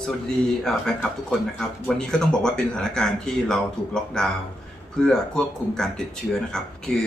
สวัสดีแฟนคลับทุกคนนะครับ วันนี้ก็ต้องบอกว่าเป็นสถานการณ์ที่เราถูกล็อกดาวน์เพื่อควบคุมการติดเชื้อนะครับ คือ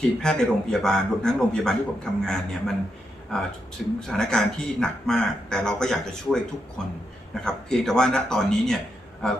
ทีมแพทย์ในโรงพยาบาลรวมทั้งโรงพยาบาลที่ผมทำงานเนี่ยมันถึงสถานการณ์ที่หนักมาก แต่เราก็อยากจะช่วยทุกคนนะครับ เพียงแต่ว่าณตอนนี้เนี่ย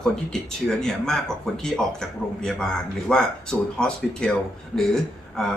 คนที่ติดเชื้อเนี่ยมากกว่าคนที่ออกจากโรงพยาบาล หรือว่าศูนย์ฮอสพิทอลหรือ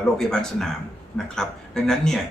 โรงพยาบาลสนามนะครับ ดังนั้นเนี่ย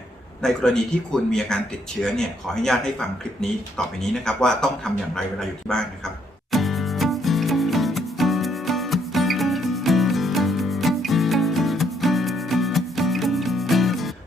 ในกรณีที่คุณมีอาการติดเชื้อเนี่ยขอให้ญาติให้ฟังคลิปนี้ต่อไปนี้นะครับ ว่าต้องทำอย่างไรเวลาอยู่ที่บ้านนะครับ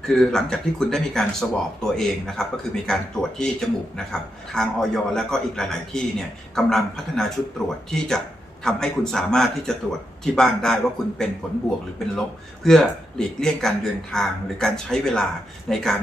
คือหลังจากที่คุณได้มีการสวอปตัวเองนะครับ ก็คือมีการตรวจที่จมูกนะครับ ทางออยและก็อีกหลาย ๆ ที่เนี่ยกำลังพัฒนาชุดตรวจที่จะ ทำให้คุณสามารถที่จะตรวจที่บ้านได้ว่าคุณเป็นผลบวกหรือเป็นลบ เพื่อหลีกเลี่ยงการเดินทางหรือการใช้เวลาในการ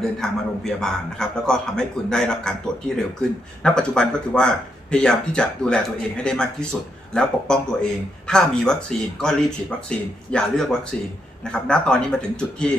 เดินทางมาโรงพยาบาลนะครับแล้วก็ทำให้คุณได้รับการตรวจที่เร็วขึ้น ณ ปัจจุบันก็คือว่าพยายามที่จะดูแลตัวเองให้ได้มากที่สุด แล้วปกป้องตัวเอง ถ้ามีวัคซีนก็รีบฉีดวัคซีน อย่าเลือกวัคซีนนะครับณตอนนี้มาถึงจุดที่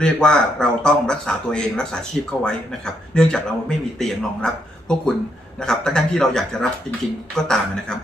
เรียกว่าเราต้องรักษาตัวเองรักษาชีพเข้าไว้นะครับ เนื่องจากเราไม่มีเตียงรองรับพวกคุณนะครับทั้งๆที่เราอยากจะรับจริง ๆ ก็ตามนะครับ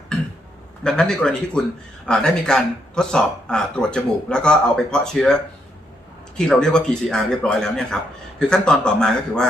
ดังนั้นในกรณีที่คุณได้มีการทดสอบอตรวจจมูก แล้วก็เอาไปเพาะเชื้อที่เราเรียกว่า PCR เรียบร้อยแล้วเนี่ยครับคือขั้นตอนต่อมาก็คือว่า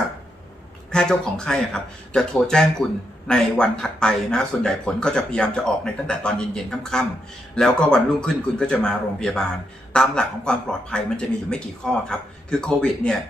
แพทย์เจ้าของไข้อะครับจะโทรแจ้งคุณในวันถัดไปนะส่วนใหญ่ผลก็จะพยายามจะออกในตั้งแต่ตอนเย็นๆค่ำๆแล้วก็วันรุ่งขึ้นคุณก็จะมาโรงพยาบาล ตามหลักของความปลอดภัยมันจะมีอยู่ไม่กี่ข้อครับ คือโควิดเนี่ย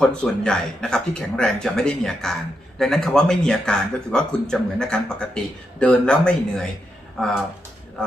คนส่วนใหญ่นะครับที่แข็งแรงจะไม่ได้มีอาการ ดังนั้นคำว่าไม่มีอาการก็คือว่าคุณจะเหมือนอาการปกติ เดินแล้วไม่เหนื่อย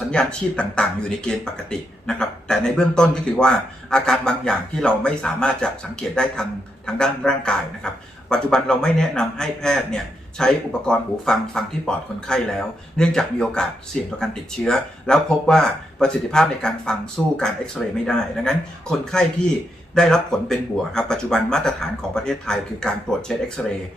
สัญญาณชีพต่างๆ อยู่ในเกณฑ์ปกตินะครับ แต่ในเบื้องต้นก็คือว่าอาการบางอย่างที่เราไม่สามารถจะสังเกตได้ทางทางด้านร่างกายนะครับ ปัจจุบันเราไม่แนะนำให้แพทย์เนี่ยใช้อุปกรณ์หูฟังฟังที่ปอดคนไข้แล้ว เนื่องจากมีโอกาสเสี่ยงต่อการติดเชื้อ แล้วพบว่าประสิทธิภาพในการฟังสู้การเอ็กซเรย์ไม่ได้ ดังนั้นคนไข้ที่ได้รับผลเป็นบวกครับปัจจุบันมาตรฐานของประเทศไทย คือการตรวจเช็คเอ็กซเรย์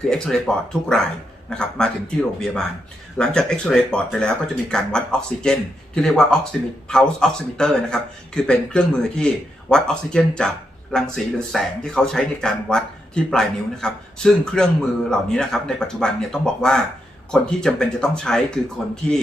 คือเอ็กซเรย์ปอดทุกราย นะครับมาถึงที่โรงพยาบาล หลังจากเอ็กซเรย์ปอดไปแล้วก็จะมีการวัดออกซิเจน ที่เรียกว่าออกซิมิ pulse oximeter นะครับคือเป็นเครื่องมือที่วัดออกซิเจนจากรังสีหรือแสงที่เขาใช้ในการวัดที่ปลายนิ้วนะครับซึ่งเครื่องมือเหล่านี้นะครับในปัจจุบันเนี่ยต้องบอกว่า คนที่จำเป็นจะต้องใช้คือคนที่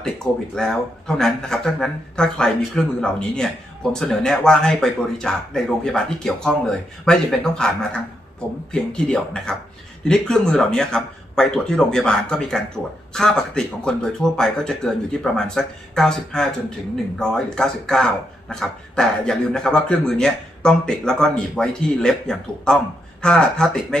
ติดโควิดแล้วเท่านั้นนะครับดังนั้นถ้าใครมีเครื่องมือเหล่านี้เนี่ยผมเสนอแนะว่าให้ไปบริจาคในโรงพยาบาลที่เกี่ยวข้องเลย ไม่จำเป็นต้องผ่านมาทางผมเพียงที่เดียวนะครับ ทีนี้เครื่องมือเหล่านี้ครับ ไปตรวจที่โรงพยาบาลก็มีการตรวจค่าปกติของคนโดยทั่วไปก็จะเกินอยู่ที่ประมาณสัก 95 จนถึง 100 หรือ 99 นะครับ แต่อย่าลืมนะครับว่าเครื่องมือนี้ต้องติดแล้วก็หนีบไว้ที่เล็บอย่างถูกต้อง ถ้าถ้าติดไม่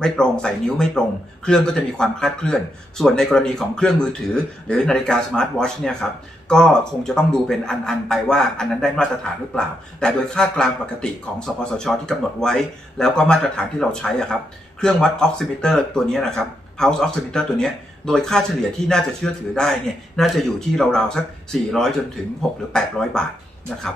ไม่ตรงใส่นิ้วไม่ตรง เครื่องก็จะมีความคลาดเคลื่อน ส่วนในกรณีของเครื่องมือถือ หรือนาฬิกาสมาร์ทวอชเนี่ยครับก็คงจะต้องดูเป็นอัน ๆ ไปว่าอันนั้นได้มาตรฐานหรือเปล่า แต่โดยค่ากลางปกติของสปสชที่กำหนดไว้ แล้วก็มาตรฐานที่เราใช้อะครับ เครื่องวัดออกซิมิเตอร์ตัวนี้นะครับ pulse oximeter ตัวนี้โดยค่าเฉลี่ยที่น่าจะเชื่อถือได้เนี่ยน่าจะอยู่ที่ราวๆสัก 400 จนถึง 6 หรือ 800 บาทนะครับ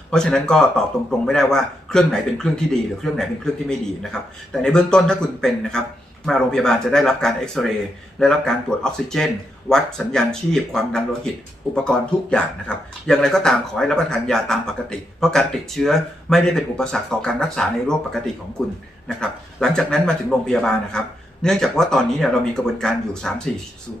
เพราะฉะนั้นก็ตอบตรงๆไม่ได้ว่าเครื่องไหนเป็นเครื่องที่ดีหรือเครื่องไหนเป็นเครื่องที่ไม่ดีนะครับแต่ในเบื้องต้นถ้าคุณเป็นนะครับมาโรงพยาบาลจะได้รับการเอ็กซเรย์ได้รับการตรวจออกซิเจน วัดสัญญาณชีพ ความดันโลหิต อุปกรณ์ทุกอย่างนะครับ อย่างไรก็ตามขอให้รับประทานยาตามปกติ เพราะการติดเชื้อไม่ได้เป็นอุปสรรคต่อการรักษาในโรคปกติของคุณนะครับ หลังจากนั้นมาถึงโรงพยาบาลนะครับ เนื่องจากว่าตอนนี้เนี่ยเรามีกระบวนการอยู่ 3 4ส่วน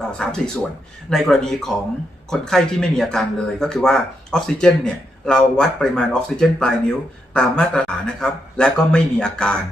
อ่า3 4 ส่วน ในกรณีของคนไข้ที่ไม่มีอาการเลย ก็คือว่าออกซิเจนเนี่ยเราวัดปริมาณออกซิเจนปลายนิ้วตามมาตรฐานนะครับ และก็ไม่มีอาการ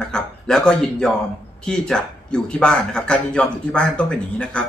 นะครับ แล้วก็ยินยอมที่จะอยู่ที่บ้านนะครับ การยินยอมอยู่ที่บ้านต้องเป็นอย่างนี้นะครับ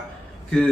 คือ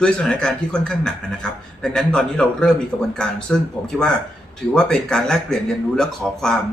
ด้วยสถานการณ์ที่ค่อนข้างหนักนะครับ ดังนั้นตอนนี้เราเริ่มมีกระบวนการ ซึ่งผมคิดว่าถือว่าเป็นการแลกเปลี่ยนเรียนรู้และขอความ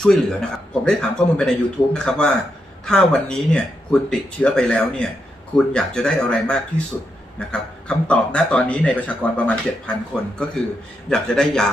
ช่วยเหลือนะครับ ผมได้ถามข้อมูลไปใน YouTube นะครับว่า ถ้าวันนี้เนี่ยคุณติดเชื้อไปแล้วเนี่ยคุณอยากจะได้อะไรมากที่สุดนะครับคำตอบณตอนนี้ในประชากรประมาณ 7,000 คนก็คืออยากจะได้ยา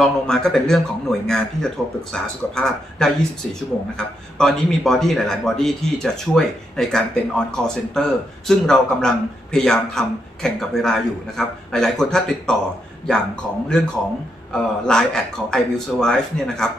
ลองลงมาก็เป็นเรื่องของหน่วยงานที่จะโทรปรึกษาสุขภาพได้ 24 ชั่วโมงนะครับ ตอนนี้มีบอดี้หลาย ๆ บอดี้ที่จะช่วยในการเป็น on call center ซึ่งเรากำลังพยายามทำแข่งกับเวลาอยู่นะครับ หลาย ๆ คนถ้าติดต่ออย่างของเรื่องของเอ่อ Line แอดของ I will survive เนี่ยนะครับ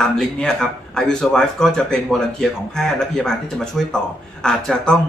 ตามลิงก์เนี่ยครับ I will survive ก็จะเป็นวอร์เนเทียของแพทย์และพยาบาลที่จะมาช่วยต่อ อาจจะต้อง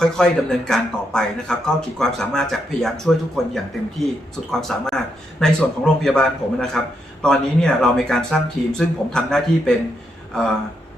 ค่อยๆดำเนินการต่อไปนะครับ ก็ขีดความสามารถจากพยายามช่วยทุกคนอย่างเต็มที่สุดความสามารถ ในส่วนของโรงพยาบาลผมนะครับ ตอนนี้เนี่ยเรามีการสร้างทีม ซึ่งผมทำหน้าที่เป็น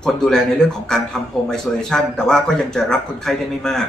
คนดูแลในเรื่องของการทำ home isolation แต่ว่าก็ยังจะรับคนไข้ได้ไม่มาก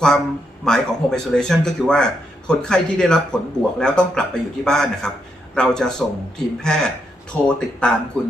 ความหมายของ home isolation ก็คือว่าคนไข้ที่ได้รับผลบวกแล้วต้องกลับไปอยู่ที่บ้านนะครับ เราจะส่งทีมแพทย์โทรติดตามคุณ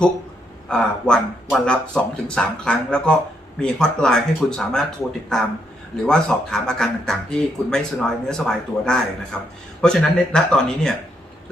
ทุกๆวันวันละ 2-3 ครั้ง แล้วก็มีฮอตไลน์ให้คุณสามารถโทรติดตาม หรือว่าสอบถามอาการต่างๆ ที่คุณไม่สบายเนื้อสบายตัวได้นะครับ เพราะฉะนั้นในณตอนนี้เนี่ย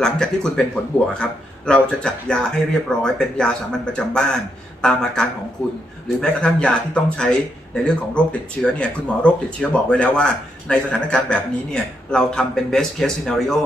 หลังจากที่คุณเป็นผลบวกครับเราจะจัดยาให้เรียบร้อยเป็นยาสามัญประจำบ้าน ตามอาการของคุณ หรือแม้กระทั่งยาที่ต้องใช้ในเรื่องของโรคติดเชื้อเนี่ยคุณหมอโรคติดเชื้อบอกไว้แล้วว่า ในสถานการณ์แบบนี้เนี่ยเราทำเป็น best case scenario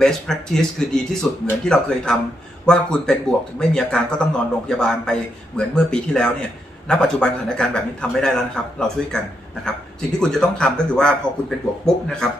best practice คือดีที่สุดเหมือนที่เราเคยทำว่าคุณเป็นบวกถึงไม่มีอาการก็ต้องนอนโรงพยาบาลไปเหมือนเมื่อปีที่แล้วเนี่ยณปัจจุบันสถานการณ์แบบนี้ทำไม่ได้แล้วนะครับ เราช่วยกันนะครับ สิ่งที่คุณจะต้องทำก็คือว่าพอคุณเป็นบวกปุ๊บนะครับ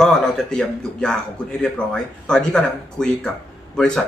ก็เราจะเตรียมหยุกยาของคุณให้เรียบร้อย ตอนนี้กำลังคุยกับบริษัท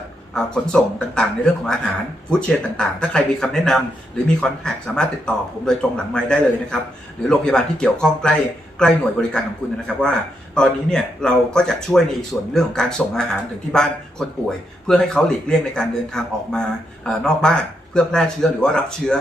ขนส่งต่างๆ ในเรื่องของอาหารฟู้ดเชนต่างๆ ถ้าใครมีคำแนะนำหรือมีคอนแทคสามารถติดต่อผมโดยตรงหลังไม้ได้เลยนะครับ หรือโรงพยาบาลที่เกี่ยวข้องใกล้ใกล้หน่วยบริการของคุณนะครับว่า ตอนนี้เนี่ยเราก็จะช่วยในอีกส่วนเรื่องของการส่งอาหารถึงที่บ้านคนป่วย เพื่อให้เขาหลีกเลี่ยงในการเดินทางออกมาอนอกบ้าน เพื่อแพร่เชื้อหรือว่ารับเชื้อ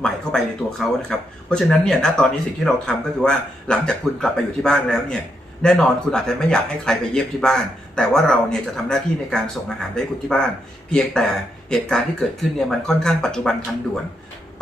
ใหม่เข้าไปในตัวเขานะครับ เพราะฉะนั้นเนี่ยณตอนนี้สิ่งที่เราทำก็คือว่าหลังจากคุณกลับไปอยู่ที่บ้านแล้วเนี่ย แน่นอนคุณอาจจะไม่อยากให้ใครไปเยี่ยมที่บ้าน แต่ว่าเราเนี่ยจะทำหน้าที่ในการส่งอาหารไปให้คุณที่บ้าน เพียงแต่เหตุการณ์ที่เกิดขึ้นเนี่ยมันค่อนข้างปัจจุบันทันด่วน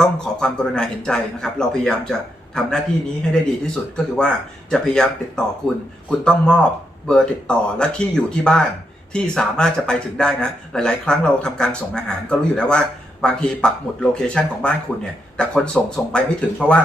ต้องขอความกรุณาเห็นใจนะครับ เราพยายามจะทำหน้าที่นี้ให้ได้ดีที่สุดก็คือว่าจะพยายามติดต่อคุณ คุณต้องมอบเบอร์ติดต่อและที่อยู่ที่บ้าน ที่สามารถจะไปถึงได้นะ หลาย ๆ ครั้งเราทำการส่งอาหารก็รู้อยู่แล้วว่า บางทีปักหมุดโลเคชันของบ้านคุณเนี่ยแต่คนส่งส่งไปไม่ถึงเพราะว่า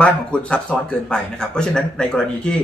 บ้านของคุณซับซ้อนเกินไปนะครับ เพราะฉะนั้นในกรณีที่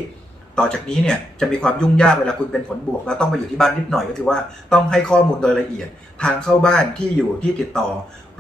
ต่อจากนี้เนี่ยจะมีความยุ่งยากเวลาคุณเป็นผลบวก แล้วต้องไปอยู่ที่บ้านนิดหน่อยก็คือว่าต้องให้ข้อมูลโดยละเอียด ทางเข้าบ้านที่อยู่ที่ติดต่อ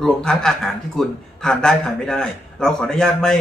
รวมทั้งอาหารที่คุณทานได้ทานไม่ได้ เราขออนุญาตไม่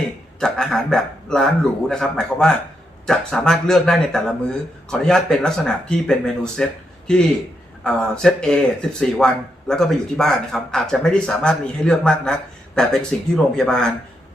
จัดอาหารแบบร้านหรูนะครับ หมายความว่าจะสามารถเลือกได้ในแต่ละมื้อ ขออนุญาตเป็นลักษณะที่เป็นเมนูเซตที่เอ่อเซต A 14 วัน แล้วก็ไปอยู่ที่บ้านนะครับ อาจจะไม่ได้สามารถมีให้เลือกมากนัก แต่เป็นสิ่งที่โรงพยาบาล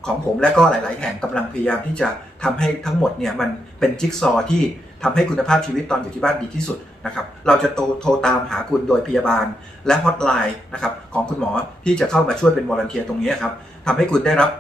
ของผมและก็หลาย ๆ แห่งกำลังพยายามที่จะทำให้ทั้งหมดเนี่ยมันเป็นจิ๊กซอว์ที่ทำให้คุณภาพชีวิตตอนอยู่ที่บ้านดีที่สุดนะครับเราจะโทรตามหาคุณโดยพยาบาลและฮอตไลน์นะครับของคุณหมอที่จะเข้ามาช่วยเป็นวอร์เนเทียตรงนี้ครับทำให้คุณได้รับ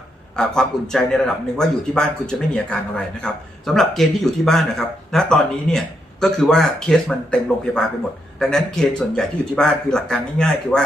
ความอุ่นใจในระดับหนึ่งว่าอยู่ที่บ้านคุณจะไม่มีอาการอะไรนะครับสำหรับเกณฑ์ที่อยู่ที่บ้านนะครับณตอนนี้เนี่ยก็คือว่าเคสมันเต็มโรงพยาบาลไปหมด ดังนั้นเกณฑ์ส่วนใหญ่ที่อยู่ที่บ้านคือหลักการง่ายๆ คือว่า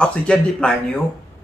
ออกซิเจนที่ปลายนิ้ว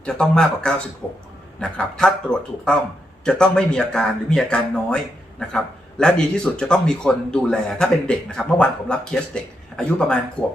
จะต้องมากกว่า 96 นะครับถ้าตรวจถูกต้องจะต้องไม่มีอาการหรือมีอาการน้อยนะครับและดีที่สุดจะต้องมีคนดูแลถ้าเป็นเด็กนะครับ เมื่อวานผมรับเคสเด็ก อายุประมาณขวบ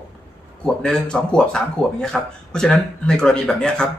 ขวบหนึ่งสองขวบสามขวบอย่างเงี้ยครับเพราะฉะนั้นในกรณีแบบเนี้ยครับ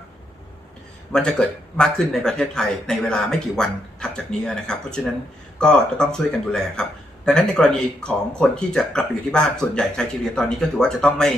มันจะเกิดมากขึ้นในประเทศไทยในเวลาไม่กี่วันถัดจากนี้นะครับ เพราะฉะนั้นก็จะต้องช่วยกันดูแลครับดังนั้นในกรณีของคนที่จะกลับไปอยู่ที่บ้านส่วนใหญ่ไครทีเรียตอนนี้ก็คือว่าจะต้องไม่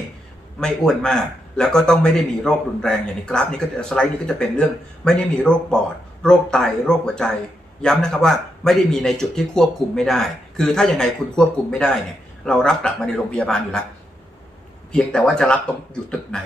ไม่อ้วนมาก แล้วก็ต้องไม่ได้มีโรครุนแรงอย่างในกราฟนี้ก็จะสไลด์นี้ก็จะเป็นเรื่อง ไม่ได้มีโรคปอด โรคไตโรคหัวใจ ย้ำนะครับว่าไม่ได้มีในจุดที่ควบคุมไม่ได้ คือถ้ายังไงคุณควบคุมไม่ได้เนี่ยเรารับกลับมาในโรงพยาบาลอยู่แล้วเพียงแต่ว่าจะรับตรงอยู่ตึกไหน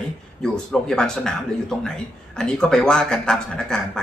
อยู่โรงพยาบาลสนามหรืออยู่ตรงไหน อันนี้ก็ไปว่ากันตามสถานการณ์ไป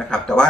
นะครับ แต่ว่า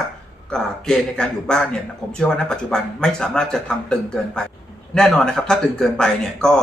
เกณฑ์ในการอยู่บ้านเนี่ยผมเชื่อว่าณปัจจุบันไม่สามารถจะทำตึงเกินไป แน่นอนนะครับ ถ้าตึงเกินไปเนี่ยก็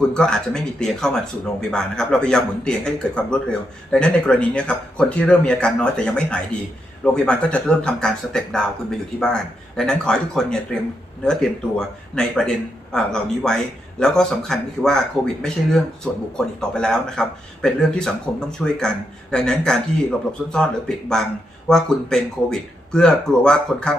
คุณก็อาจจะไม่มีเตียงเข้ามาสู่โรงพยาบาลนะครับ เราพยายามหมุนเตียงให้เกิดความรวดเร็ว ดังนั้นในกรณีนี้ครับ คนที่เริ่มมีอาการน้อยแต่ยังไม่หายดี โรงพยาบาลก็จะเริ่มทำการสเต็ปดาวคุณไปอยู่ที่บ้าน ดังนั้นขอให้ทุกคนเนี่ยเตรียมเนื้อเตรียมตัวในประเด็นเอ่อเหล่านี้ไว้ แล้วก็สำคัญก็คือว่าโควิดไม่ใช่เรื่องส่วนบุคคลอีกต่อไปแล้วนะครับ เป็นเรื่องที่สังคมต้องช่วยกัน ดังนั้นการที่หลบๆซ่อนๆ หรือปิดบัง ว่าคุณเป็นโควิด เพื่อกลัวว่าคนข้าง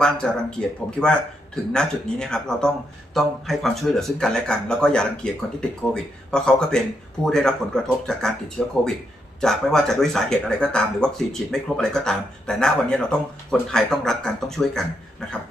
บ้านจะรังเกียจ ผมคิดว่า ถึงหน้าจุดนี้เนะครับเราต้องต้องให้ความช่วยเหลือซึ่งกันและกัน แล้วก็อย่ารังเกียจคนที่ติดโควิด เพราะเขาก็เป็นผู้ได้รับผลกระทบจากการติดเชื้อโควิด จากไม่ว่าจะด้วยสาเหตุอะไรก็ตาม หรือวัคซีนฉีดไม่ครบอะไรก็ตาม แต่ณวันนี้เราต้องคนไทยต้องรักกันต้องช่วยกันนะครับ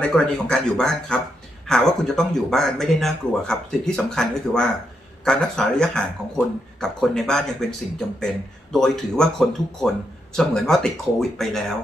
ในกรณีของการอยู่บ้านครับหากว่าคุณจะต้องอยู่บ้านไม่ได้น่ากลัวครับสิ่งที่สำคัญก็คือว่าการรักษาระยะห่างของคนกับคนในบ้านยังเป็นสิ่งจำเป็น โดยถือว่าคนทุกคนเสมือนว่าติดโควิดไปแล้ว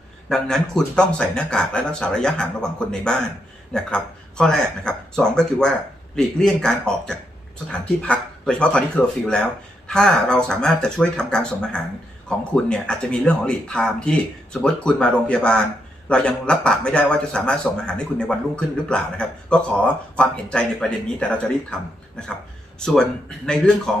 ดังนั้นคุณต้องใส่หน้ากากและรักษาระยะห่างระหว่างคนในบ้านนะครับข้อแรกนะครับสองก็คือว่าหลีกเลี่ยงการออกจากสถานที่พัก โดยเฉพาะตอนที่เคอร์ฟิวแล้ว ถ้าเราสามารถจะช่วยทำการส่งอาหารของคุณเนี่ยอาจจะมีเรื่องของหลีดไทม์ที่สมมติคุณมาโรงพยาบาล เรายังรับปากไม่ได้ว่าจะสามารถส่งอาหารให้คุณในวันรุ่งขึ้นหรือเปล่านะครับ ก็ขอความเห็นใจในประเด็นนี้แต่เราจะรีบทำนะครับ ส่วนในเรื่องของ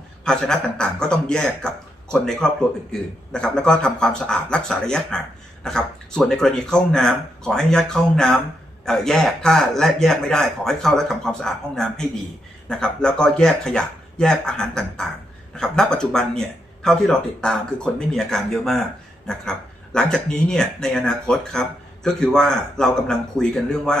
ภาชนะต่างๆ ก็ต้องแยกกับคนในครอบครัวอื่นๆนะครับแล้วก็ทำความสะอาดรักษาระยะห่าง นะครับ ส่วนในกรณีเข้าห้องน้ำขอให้ญาติเข้าห้องน้ำเอ่อแยกถ้าแลกแยกไม่ได้ ขอให้เข้าและทำความสะอาดห้องน้ำให้ดีนะครับ แล้วก็แยกขยะแยกอาหารต่างๆนะครับ ณ ปัจจุบันเนี่ยเท่าที่เราติดตามคือคนไม่มีอาการเยอะมากนะครับ หลังจากนี้เนี่ยในอนาคตครับก็คือว่าเรากำลังคุยกันเรื่องว่า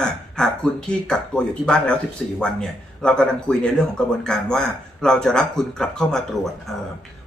หากคุณที่กักตัวอยู่ที่บ้านแล้ว 14 วันเนี่ยเรากำลังคุยในเรื่องของกระบวนการว่า เราจะรับคุณกลับเข้ามาตรวจ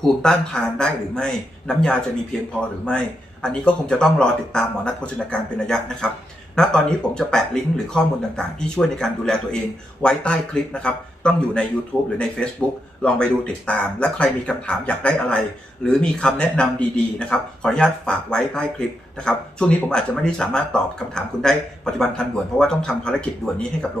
ภูมิต้านทานได้หรือไม่ น้ำยาจะมีเพียงพอหรือไม่ อันนี้ก็คงจะต้องรอติดตามหมอนัดโภชนาการเป็นระยะนะครับณตอนนี้ผมจะแปะลิงก์หรือข้อมูลต่างๆ ที่ช่วยในการดูแลตัวเองไว้ใต้คลิปนะครับ ต้องอยู่ใน YouTube หรือใน Facebook ลองไปดูติดตาม และใครมีคำถามอยากได้อะไร หรือมีคำแนะนำดีๆนะครับ ขออนุญาตฝากไว้ใต้คลิปนะครับ ช่วงนี้ผมอาจจะไม่ได้สามารถตอบคำถามคุณได้ปัจจุบันทันด่วน เพราะว่าต้องทำภารกิจด่วนนี้ให้กับโร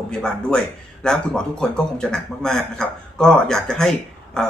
งพยาบาลด้วย แล้วคุณหมอทุกคนก็คงจะหนักมากๆนะครับ ก็อยากจะให้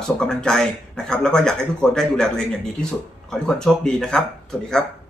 ส่งกำลังใจนะครับ แล้วก็อยากให้ทุกคนได้ดูแลตัวเองอย่างดีที่สุด ขอทุกคนโชคดีนะครับ สวัสดีครับ